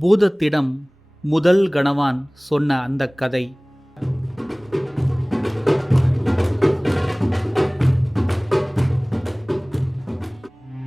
பூதத்திடம் முதல் கணவான் சொன்ன அந்தக் கதை.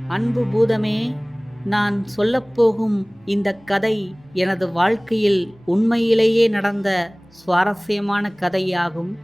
அன்பு பூதமே நான் சொல்லப்போகும் இந்த கதை எனது வாழ்க்கையில் உண்மையிலேயே நடந்த சுவாரஸ்யமான கதையாகும்.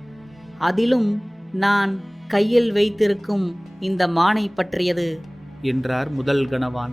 அதிலும் நான் கையில் வைத்திருக்கும் இந்த மானை பற்றியது. என்றார் முதல் கணவான்.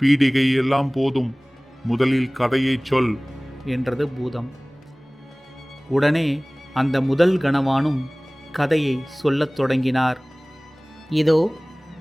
பீடிகை எல்லாம் போதும். முதலில் கதையைச் சொல். என்றது பூதம். உடனே அந்த முதல் கணவானும் கதையை சொல்லத் தொடங்கினார். இதோ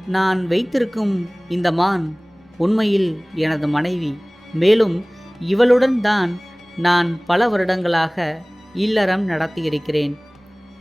நான் வைத்திருக்கும் இந்த மான் உண்மையில் எனது மனைவி. மேலும் இவளுடன் தான் நான் பல வருடங்களாக இல்லறம் நடத்தியிருக்கிறேன்.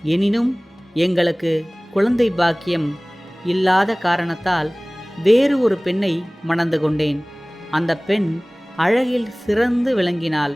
எனினும் எங்களுக்கு குழந்தை பாக்கியம் இல்லாத காரணத்தால் வேறு ஒரு பெண்ணை மணந்து கொண்டேன். அந்த பெண் அழகில் சிறந்து விளங்கினாள்.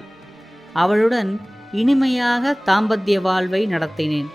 அவளுடன் இனிமையாக தாம்பத்திய வாழ்வை நடத்தினேன்.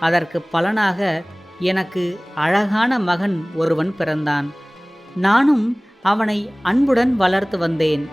அதற்கு பலனாக எனக்கு அழகான மகன் ஒருவன் பிறந்தான். நானும் அவனை அன்புடன் வளர்த்து வந்தேன்.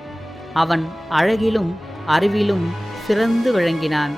அவன் அழகிலும் அறிவிலும் சிறந்து விளங்கினான்.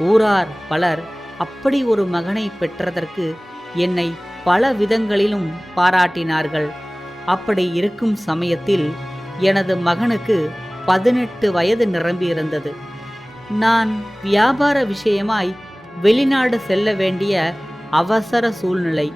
ஊரார் பலர் அப்படி ஒரு மகனை பெற்றதற்கு என்னை பல விதங்களிலும் பாராட்டினார்கள். அப்படி இருக்கும் சமயத்தில் எனது மகனுக்கு பதினெட்டு வயது நிரம்பியிருந்தது. நான் வியாபார விஷயமாய் வெளிநாடு செல்ல வேண்டிய அவசர சூழ்நிலை.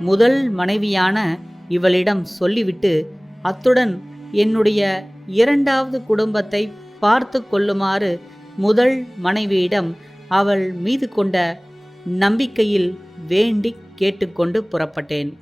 முதல் மனைவியான இவளிடம் சொல்லிவிட்டு அத்துடன் என்னுடைய இரண்டாவது குடும்பத்தை பார்த்து கொள்ளுமாறு முதல் மனைவியிடம் அவள் மீது கொண்ட நம்பிக்கையில் வேண்டி கேட்டுக்கொண்டு புறப்பட்டேன்.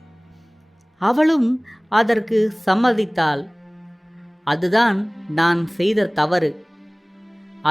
அவளும் அதற்கு சம்மதித்தாள். அதுதான் நான் செய்த தவறு.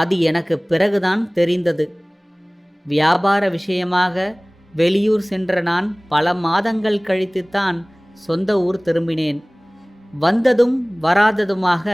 அது எனக்கு பிறகுதான் தெரிந்தது. வியாபார விஷயமாக வெளியூர் சென்ற நான் பல மாதங்கள் கழித்துத்தான் சொந்த ஊர் திரும்பினேன். வந்ததும் வராததுமாக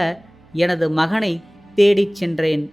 எனது மகனை தேடிச் சென்றேன்.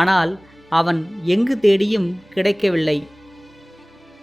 ஆனால் அவன் எங்கு தேடியும் கிடைக்கவில்லை.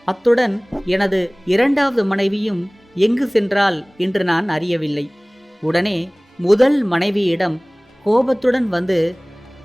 அத்துடன் எனது இரண்டாவது மனைவியும் எங்கு சென்றாள் என்று நான் அறியவில்லை. உடனே முதல் மனைவியிடம் கோபத்துடன் வந்து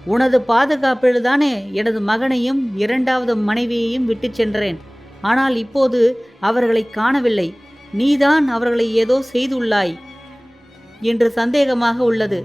உனது பாதுகாப்பில்தானே எனது மகனையும் இரண்டாவது மனைவியையும் விட்டுச் சென்றேன். ஆனால் இப்போது அவர்களை காணவில்லை. நீதான் அவர்களை ஏதோ செய்துள்ளாய் என்று சந்தேகமாக உள்ளது.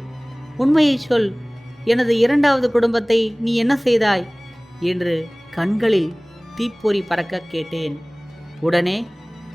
உண்மையை சொல். எனது இரண்டாவது குடும்பத்தை நீ என்ன செய்தாய்? என்று கண்களில் தீப்பொறி பறக்க கேட்டேன். உடனே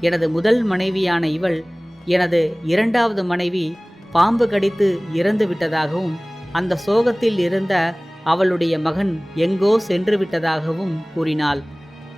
எனது முதல் மனைவியான இவள் எனது இரண்டாவது மனைவி பாம்பு கடித்து இறந்து விட்டதாகவும் அந்த சோகத்தில் இருந்த அவளுடைய மகன் எங்கோ சென்று விட்டதாகவும் கூறினாள்.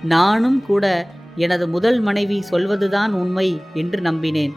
நானும் கூட எனது முதல் மனைவி சொல்வதுதான் உண்மை என்று நம்பினேன்.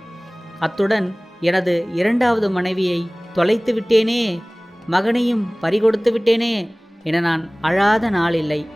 அத்துடன் எனது இரண்டாவது மனைவியை தொலைத்து விட்டேனே மகனையும் பறிகொடுத்து விட்டேனே என நான் அழாத நாளில்லை.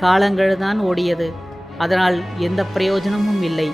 காலங்கள்தான் ஓடியது. அதனால் எந்த பிரயோஜனமும் இல்லை.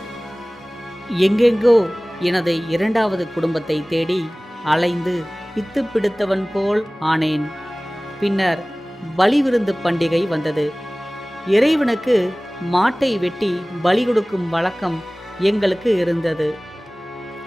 எங்கெங்கோ எனது இரண்டாவது குடும்பத்தை தேடி அலைந்து பித்து பிடித்தவன் போல் ஆனேன். பின்னர் பலி விருந்து பண்டிகை வந்தது. இறைவனுக்கு மாட்டை வெட்டி பலி கொடுக்கும் வழக்கம் எங்களுக்கு இருந்தது.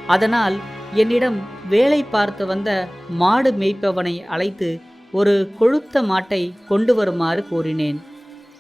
அதனால் என்னிடம் வேலை பார்த்து வந்த மாடு மேய்ப்பவனை அழைத்து ஒரு கொழுத்த மாட்டை கொண்டு வருமாறு கூறினேன்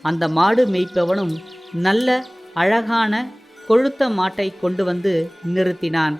அந்த மாடு மேய்ப்பவனும் நல்ல அழகான கொழுத்த மாட்டை கொண்டு வந்து நிறுத்தினான்.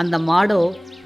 அந்த மாடோ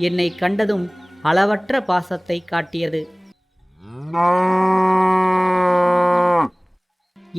என்னை கண்டதும் அளவற்ற பாசத்தை காட்டியது.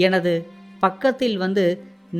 எனது பக்கத்தில் வந்து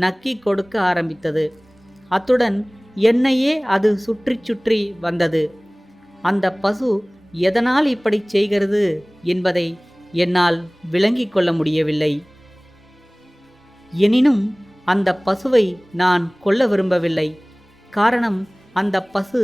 நக்கி கொடுக்க ஆரம்பித்தது. அத்துடன் என்னையே அது சுற்றி சுற்றி வந்தது. அந்த பசு எதனால் இப்படி செய்கிறது என்பதை என்னால் விளங்கிக் கொள்ள முடியவில்லை. எனினும் அந்த பசுவை நான் கொல்ல விரும்பவில்லை. காரணம் அந்த பசு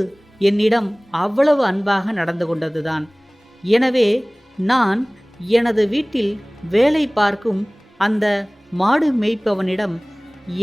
என்னிடம் அவ்வளவு அன்பாக நடந்து கொண்டதுதான். எனவே நான் எனது வீட்டில் வேலை பார்க்கும் அந்த மாடு மேய்ப்பவனிடம்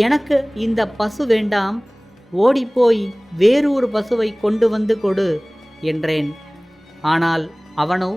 எனக்கு இந்த பசு வேண்டாம் ஓடிப்போய் வேறு ஒரு பசுவை கொண்டு வந்து கொடு என்றேன். ஆனால் அவனோ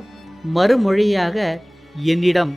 மறுமொழியாக என்னிடம்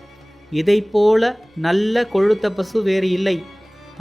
இதைப்போல நல்ல கொழுத்த பசு வேறு இல்லை.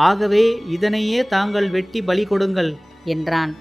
ஆகவே இதனையே தாங்கள் வெட்டி பலி கொடுங்கள் என்றான்.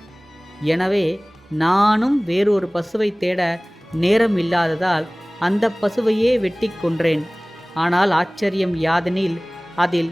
எனவே நானும் வேறொரு பசுவை தேட நேரம் இல்லாததால் அந்த பசுவையே வெட்டி கொன்றேன். ஆனால் ஆச்சரியம் யாதெனில் அதில்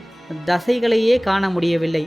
தசைகளையே காண முடியவில்லை.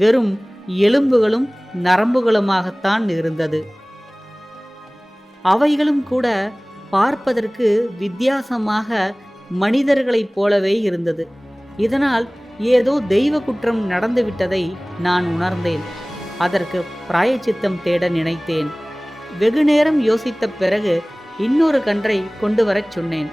வெறும் எலும்புகளும் நரம்புகளுமாகத்தான் இருந்தது. அவைகளும் கூட பார்ப்பதற்கு வித்தியாசமாக மனிதர்களைப் போலவே இருந்தது. இதனால் ஏதோ தெய்வ குற்றம் நடந்துவிட்டதை நான் உணர்ந்தேன். அதற்கு பிராயச்சித்தம் தேட நினைத்தேன். வெகு நேரம் யோசித்த பிறகு இன்னொரு கன்றை கொண்டு வரச் சொன்னேன்.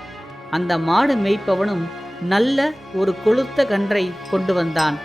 அந்த மாடு மேய்ப்பவனும் நல்ல ஒரு கொளுத்த கன்றை கொண்டு வந்தான்.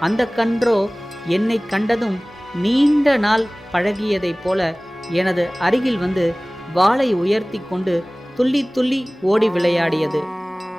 அந்த கன்றோ என்னை கண்டதும் நீண்ட நாள் பழகியதைப் போல எனது அருகில் வந்து வாளை உயர்த்தி கொண்டு துள்ளி துள்ளி ஓடி விளையாடியது.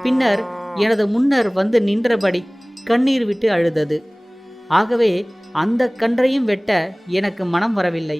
பின்னர் எனது முன்னர் வந்து நின்றபடி கண்ணீர் விட்டு அழுதது. ஆகவே அந்த கன்றையும் வெட்ட எனக்கு மனம் வரவில்லை.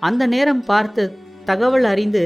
அந்த நேரம் பார்த்து தகவல் அறிந்து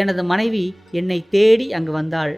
எனது மனைவி என்னை தேடி அங்கு வந்தாள்.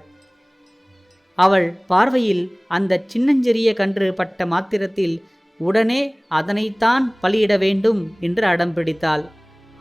அவள் பார்வையில் அந்த சின்னஞ்சிறிய கன்று பட்ட மாத்திரத்தில் உடனே அதனைத்தான் பலியிட வேண்டும் என்று அடம் பிடித்தாள்.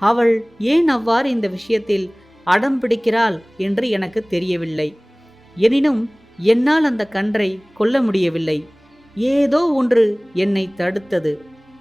அவள் ஏன் அவ்வாறு இந்த விஷயத்தில் அடம் பிடிக்கிறாள் என்று எனக்கு தெரியவில்லை. எனினும் என்னால் அந்த கன்றை கொல்ல முடியவில்லை. ஏதோ ஒன்று என்னை தடுத்தது.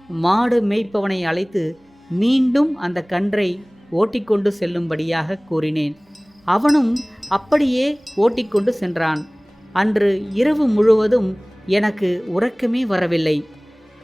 மாடு மேய்ப்பவனை அழைத்து மீண்டும் அந்த கன்றை ஓட்டிக்கொண்டு செல்லும்படியாக கூறினேன். அவனும் அப்படியே ஓட்டிக்கொண்டு சென்றான். அன்று இரவு முழுவதும் எனக்கு உறக்கமே வரவில்லை.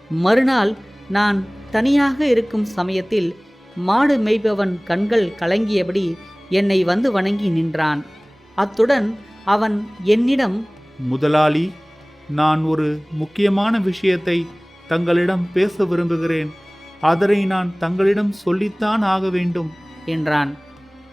மறுநாள் நான் தனியாக இருக்கும் சமயத்தில் மாடு மேய்ப்பவன் கண்கள் கலங்கியபடி என்னை வந்து வணங்கி நின்றான். அத்துடன் அவன் என்னிடம் முதலாளி நான் ஒரு முக்கியமான விஷயத்தை தங்களிடம் பேச விரும்புகிறேன். அதனை நான் தங்களிடம் சொல்லித்தான் ஆக வேண்டும் என்றான்.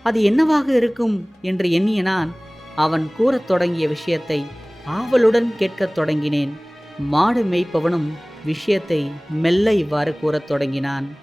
அது என்னவாக இருக்கும் என்று எண்ணிய நான் அவன் கூறத் தொடங்கிய விஷயத்தை ஆவலுடன் கேட்கத் தொடங்கினேன். மாடு மேய்ப்பவனும் விஷயத்தை மெல்ல இவ்வாறு கூறத் தொடங்கினான்.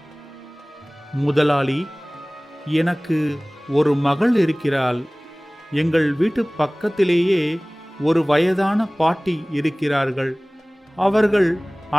முதலாளி எனக்கு ஒரு மகள் இருக்கிறாள். எங்கள் வீட்டு பக்கத்திலேயே ஒரு வயதான பாட்டி இருக்கிறார்கள். அவர்கள்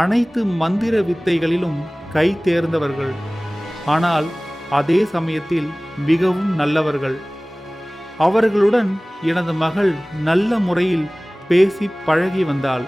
அனைத்து மந்திர வித்தைகளிலும் கை தேர்ந்தவர்கள். ஆனால் அதே சமயத்தில் மிகவும் நல்லவர்கள். அவர்களுடன் எனது மகள் நல்ல முறையில் பேசி பழகி வந்தாள்.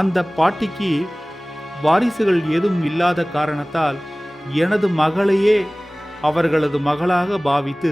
அந்த பாட்டிக்கு வாரிசுகள் ஏதும் இல்லாத காரணத்தால் எனது மகளையே அவர்களது மகளாக பாவித்து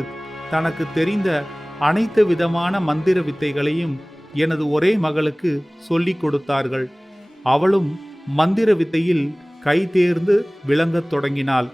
தனக்கு தெரிந்த அனைத்து விதமான மந்திர வித்தைகளையும் எனது ஒரே மகளுக்கு சொல்லிக் கொடுத்தார்கள். அவளும் மந்திர வித்தையில் கை தேர்ந்து விளங்கத் தொடங்கினாள்.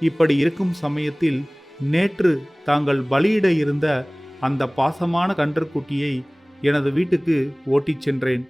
இப்படி இருக்கும் சமயத்தில் நேற்று தாங்கள் பலியிட இருந்த அந்த பாசமான கன்றுக்குட்டியை எனது வீட்டுக்கு ஓட்டிச் சென்றேன்.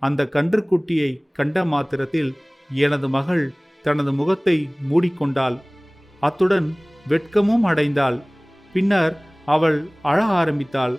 அந்த கன்றுக்குட்டியை கண்ட மாத்திரத்தில் எனது மகள் தனது முகத்தை மூடிக்கொண்டாள். அத்துடன் வெட்கமும் அடைந்தாள். பின்னர் அவள் அழ ஆரம்பித்தாள்.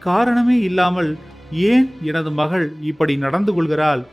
காரணமே இல்லாமல் ஏன் எனது மகள் இப்படி நடந்து கொள்கிறாள்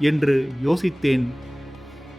என்று யோசித்தேன்.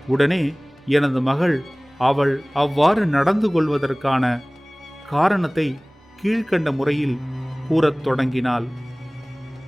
உடனே எனது மகள் அவள் அவ்வாறு நடந்து கொள்வதற்கான காரணத்தை கீழ்க்கண்ட முறையில் கூறத் தொடங்கினாள்.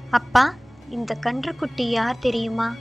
அப்பா இந்த கன்றுக்குட்டி யார் தெரியுமா?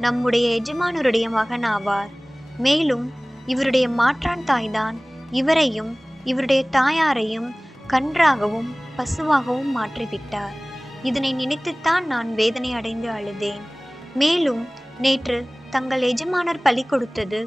நம்முடைய எஜமானருடைய மகன் ஆவார். மேலும் இவருடைய மாற்றான் தாய்தான். இவரையும் இவருடைய தாயாரையும் கன்றாகவும் பசுவாகவும் மாற்றிவிட்டார். இதனை நினைத்துத்தான் நான் வேதனை அடைந்து அழுதேன். மேலும் நேற்று தங்கள் எஜமானர் பலி கொடுத்தது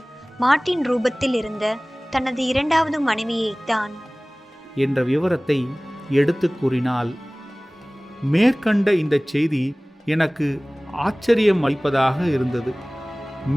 மாட்டின் ரூபத்தில் இருந்த தனது இரண்டாவது மனைவியைத்தான். என்ற விவரத்தை எடுத்து கூறினாள் மேற்கண்ட இந்த செய்தி எனக்கு ஆச்சரியம் அளிப்பதாக இருந்தது.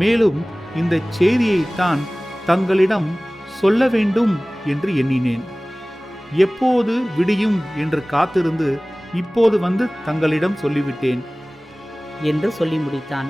மேலும் இந்த செய்தியைத்தான் தங்களிடம் சொல்ல வேண்டும் என்று எண்ணினேன். எப்போது விடியும் என்று காத்திருந்து இப்போது வந்து தங்களிடம் சொல்லிவிட்டேன். என்று சொல்லி முடித்தான்.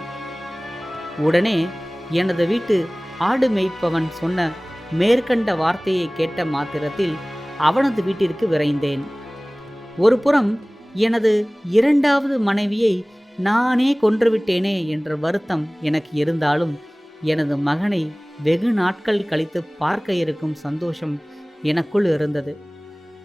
உடனே எனது வீட்டு ஆடு மேய்ப்பவன் சொன்ன மேற்கண்ட வார்த்தையை கேட்ட மாத்திரத்தில் அவனது வீட்டிற்கு விரைந்தேன். ஒருபுறம் எனது இரண்டாவது மனைவியை நானே கொன்றுவிட்டேனே என்ற வருத்தம் எனக்கு இருந்தாலும் எனது மகனை வெகு நாட்கள் கழித்து பார்க்க இருக்கும் சந்தோஷம் எனக்குள் இருந்தது.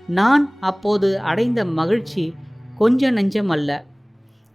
நான் அப்போது அடைந்த மகிழ்ச்சி கொஞ்ச நஞ்சம் அல்ல.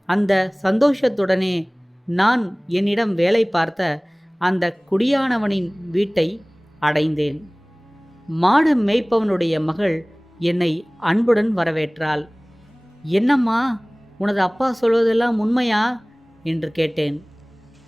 அந்த சந்தோஷத்துடனே நான் என்னிடம் வேலை பார்த்த அந்த குடியானவனின் வீட்டை அடைந்தேன். மாடு மேய்ப்பவனுடைய மகள் என்னை அன்புடன் வரவேற்றாள். என்னம்மா உனது அப்பா சொல்வதெல்லாம் உண்மையா? என்று கேட்டேன்.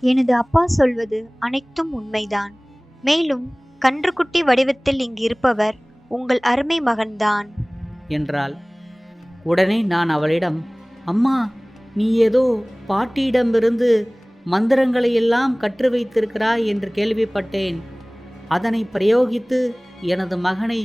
எனது அப்பா சொல்வது அனைத்தும் உண்மைதான். மேலும் கன்றுக்குட்டி வடிவத்தில் இங்கு இருப்பவர் உங்கள் அருமை மகன்தான். என்றாள். உடனே நான் அவளிடம் அம்மா நீ ஏதோ பாட்டியிடமிருந்து மந்திரங்களை எல்லாம் கற்று வைத்திருக்கிறாய் என்று கேள்விப்பட்டேன். அதனை பிரயோகித்து எனது மகனை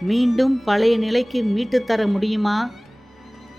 மீண்டும் பழைய நிலைக்கு மீட்டுத்தர முடியுமா?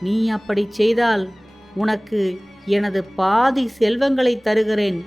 நீ அப்படி செய்தால் உனக்கு எனது பாதி செல்வங்களை தருகிறேன்.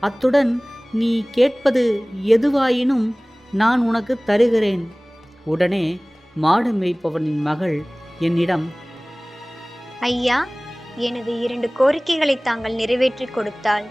அத்துடன் நீ கேட்பது எதுவாயினும் நான் உனக்கு தருகிறேன். உடனே மாடு மேய்ப்பவனின் மகள் என்னிடம் ஐயா எனது இரண்டு கோரிக்கைகளை தாங்கள் நிறைவேற்றிக் கொடுத்தால்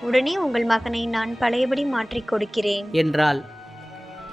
உடனே உங்கள் மகனை நான் பழையபடி மாற்றிக் கொடுக்கிறேன். என்றாள்.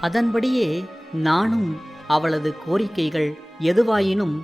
அதன்படியே நானும் அவளது கோரிக்கைகள் எதுவாயினும்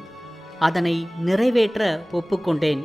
அதனை நிறைவேற்ற ஒப்புக்கொண்டேன்.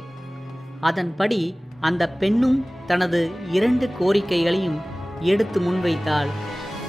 அதன்படி அந்த பெண்ணும் தனது இரண்டு கோரிக்கைகளையும் எடுத்து முன்வைத்தாள்.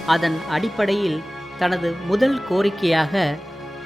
அதன் அடிப்படையில் தனது முதல் கோரிக்கையாக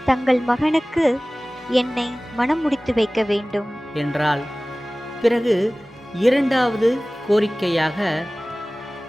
தங்கள் மகனுக்கு என்னை மனம் முடித்து வைக்க வேண்டும். என்றாள். பிறகு இரண்டாவது கோரிக்கையாக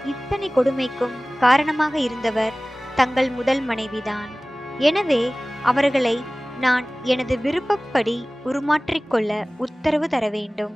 இத்தனை கொடுமைக்கும் காரணமாக இருந்தவர் தங்கள் முதல் மனைவிதான். எனவே அவர்களை நான் எனது விருப்பப்படி உருமாற்றிக் கொள்ள உத்தரவு தர வேண்டும்.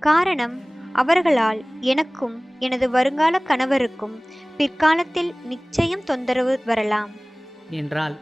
காரணம் அவர்களால் எனக்கும் எனது வருங்கால கணவருக்கும் பிற்காலத்தில் நிச்சயம் தொந்தரவு வரலாம். என்றாள்.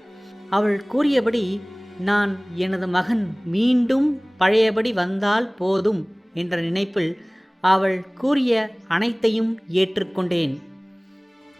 அவள் கூறியபடி நான் எனது மகன் மீண்டும் பழையபடி வந்தால் போதும் என்ற நினைப்பில் அவள் கூறிய அனைத்தையும் ஏற்றுக்கொண்டேன்.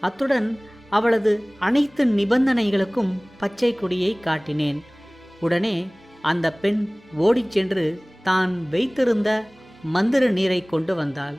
அத்துடன் அவளது அனைத்து நிபந்தனைகளுக்கும் பச்சை கொடியை காட்டினேன். உடனே அந்த பெண் ஓடிச் சென்று தான் வைத்திருந்த மந்திர நீரை கொண்டு வந்தாள்.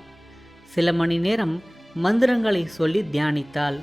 சில மணி நேரம் மந்திரங்களை சொல்லி தியானித்தாள்.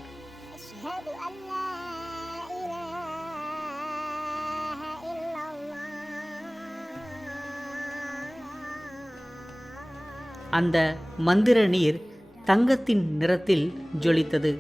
அந்த மந்திர நீர் தங்கத்தின் நிறத்தில் ஜொலித்தது.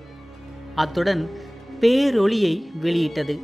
அத்துடன் பேரொளியை வெளியிட்டது.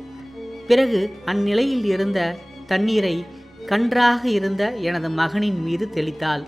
பிறகு அந்நிலையில் இருந்த தண்ணீரை கன்றாக இருந்த எனது மகனின் மீது தெளித்தாள்.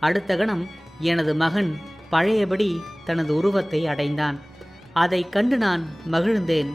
அடுத்த கணம் எனது மகன் பழையபடி தனது உருவத்தை அடைந்தான். அதை கண்டு நான் மகிழ்ந்தேன்.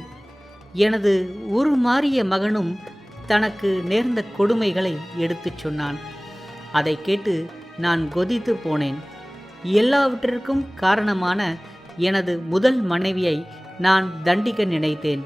எனது உருமாறிய மகனும் தனக்கு நேர்ந்த கொடுமைகளை எடுத்துச் சொன்னான். அதை கேட்டு நான் கொதித்து போனேன். எல்லாவற்றிற்கும் காரணமான எனது முதல் மனைவியை நான் தண்டிக்க நினைத்தேன்.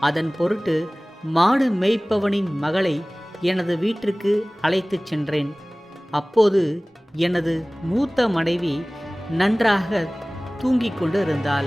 அதன் பொருட்டு மாடு மேய்ப்பவனின் மகளை எனது வீட்டிற்கு அழைத்துச் சென்றேன். அப்போது எனது மூத்த மனைவி நன்றாக தூங்கிக் கொண்டு இருந்தாள்.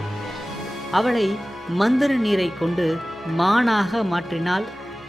அவளை மந்திர நீரை கொண்டு மானாக மாற்றினாள்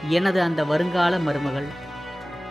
எனது அந்த வருங்கால மருமகள்.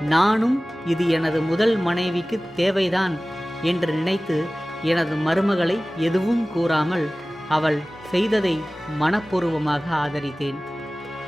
நானும் இது எனது முதல் மனைவிக்கு தேவைதான் என்று நினைத்து எனது மருமகளை எதுவும் கூறாமல் அவள் செய்ததை மனப்பூர்வமாக ஆதரித்தேன்.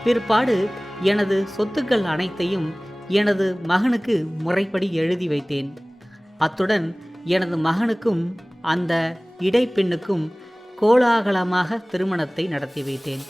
பிற்பாடு எனது சொத்துக்கள் அனைத்தையும் எனது மகனுக்கு முறைப்படி எழுதி வைத்தேன். அத்துடன் எனது மகனுக்கும் அந்த இடைப்பெண்ணுக்கும் கோலாகலமாக திருமணத்தை நடத்தி வைத்தேன்.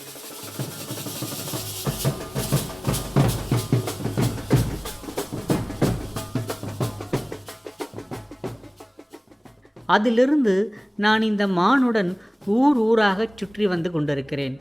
அதிலிருந்து நான் இந்த மானுடன் ஊர் ஊராகச் சுற்றி வந்து கொண்டிருக்கிறேன்.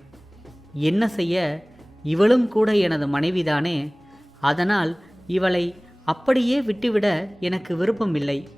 என்ன செய்ய இவளும் கூட எனது மனைவிதானே. அதனால் இவளை அப்படியே விட்டுவிட எனக்கு விருப்பமில்லை.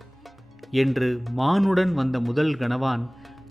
என்று மானுடன் வந்த முதல் கணவான்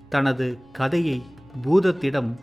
தனது கதையை பூதத்திடம்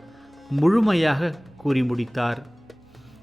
முழுமையாக கூறி முடித்தார்.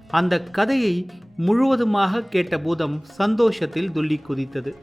அந்த கதையை முழுவதுமாக கேட்ட பூதம் சந்தோஷத்தில் துள்ளி குதித்தது.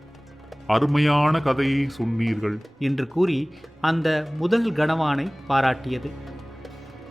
அருமையான கதையை சொன்னீர்கள். என்று கூறி அந்த முதல் கணவானை பாராட்டியது.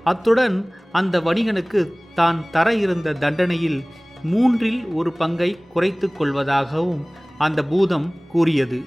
அத்துடன் அந்த வணிகனுக்கு தான் தர இருந்த தண்டனையில் மூன்றில் ஒரு பங்கை குறைத்து கொள்வதாகவும் அந்த பூதம் கூறியது.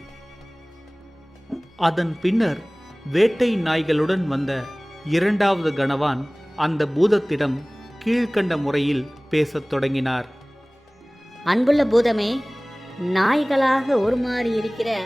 அதன் பின்னர் வேட்டை நாய்களுடன் வந்த இரண்டாவது கணவான் அந்த பூதத்திடம் கீழ்க்கண்ட முறையில் பேசத் தொடங்கினார். அன்புள்ள பூதமே நாய்களாக உருமாறி இருக்கிற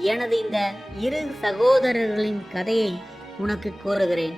எனது இந்த இரு சகோதரர்களின் கதையை உனக்கு கூறுகிறேன்.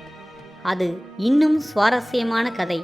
அது இன்னும் சுவாரஸ்யமான கதை.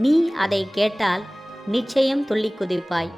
நீ அதை கேட்டால் நிச்சயம் துள்ளி குதிப்பாய்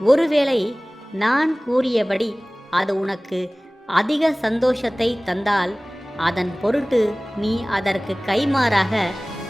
ஒருவேளை நான் கூறியபடி அது உனக்கு அதிக சந்தோஷத்தை தந்தால் அதன் பொருட்டு நீ அதற்கு கைமாறாக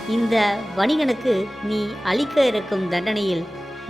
இந்த வணிகனுக்கு நீ அளிக்க இருக்கும் தண்டனையில்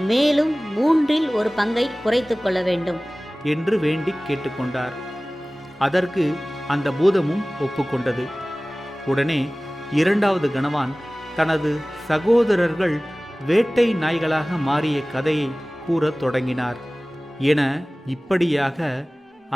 மேலும் மூன்றில் ஒரு பங்கை குறைத்து கொள்ள வேண்டும். என்று வேண்டி கேட்டுக்கொண்டார். அதற்கு அந்த பூதமும் ஒப்புக்கொண்டது உடனே இரண்டாவது கணவான் தனது சகோதரர்கள் வேட்டை நாய்களாக மாறிய கதையை கூறத் தொடங்கினார். என இப்படியாக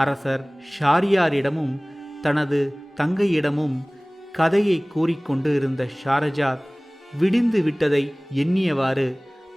அரசர் ஷாரியாரிடமும் தனது தங்கையிடமும் கதையை கூறிக்கொண்டு இருந்த ஷாரஜாத் விடிந்து விட்டதை எண்ணியவாறு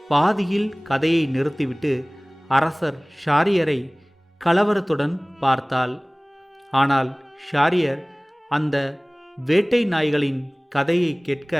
பாதியில் கதையை நிறுத்திவிட்டு அரசர் ஷாரியரை கலவரத்துடன் பார்த்தாள். ஆனால் ஷாரியர் அந்த வேட்டை நாய்களின் கதையை கேட்க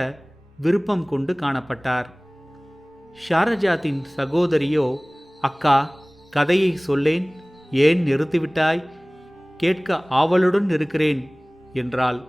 விருப்பம் கொண்டு காணப்பட்டார். ஷாரஜாத்தின் சகோதரியோ அக்கா கதையை சொல்லேன் ஏன் நிறுத்திவிட்டாய்? கேட்க ஆவலுடன் இருக்கிறேன் என்றாள்.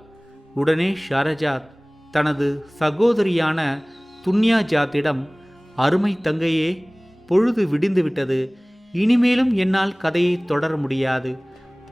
உடனே ஷாரஜாத் தனது சகோதரியான துன்யா ஜாத்திடம் அருமை தங்கையே பொழுது விடிந்துவிட்டது இனிமேலும் என்னால் கதையை தொடர முடியாது.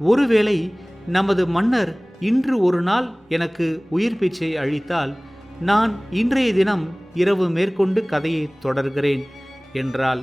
ஒருவேளை நமது மன்னர் இன்று ஒரு நாள் எனக்கு உயிர் பிச்சை அளித்தால் நான் இன்றைய தினம் இரவு மேற்கொண்டு கதையை தொடர்கிறேன் என்றால்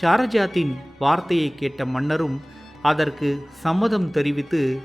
ஷாரஜாத்தின் வார்த்தையை கேட்ட மன்னரும் அதற்கு சம்மதம் தெரிவித்து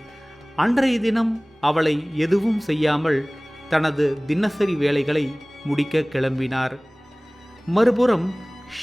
அன்றைய தினம் அவளை எதுவும் செய்யாமல் தனது தினசரி வேலைகளை முடிக்க கிளம்பினார். மறுபுறம்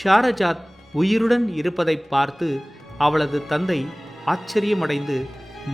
ஷாரஜாத் உயிருடன் இருப்பதை பார்த்து அவளது தந்தை ஆச்சரியமடைந்து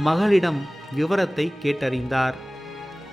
மகளிடம் விவரத்தை கேட்டறிந்தார்.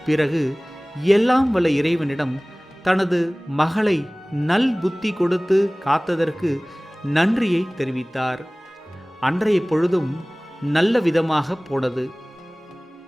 பிறகு எல்லாம் வல்ல இறைவனிடம் தனது மகளை நல் புத்தி கொடுத்து காத்ததற்கு நன்றியை தெரிவித்தார். அன்றைய பொழுதும் நல்ல விதமாக போனது.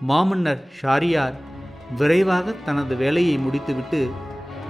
மாமன்னர் ஷாரியார் விரைவாக தனது வேலையை முடித்துவிட்டு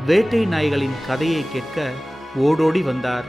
வேட்டை நாய்களின் கதையை கேட்க ஓடோடி வந்தார்.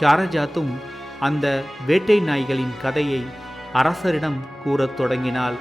ஷாரஜாத்தும் அந்த வேட்டை நாய்களின் கதையை அரசரிடம் கூறத் தொடங்கினாள்.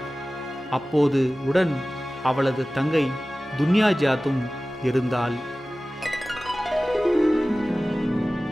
அப்போது உடன் அவளது தங்கை துன்யா ஜாத்தும் இருந்தாள்.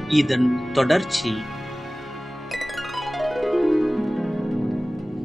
இதன் தொடர்ச்சி.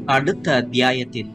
அடுத்த அத்தியாயத்தில்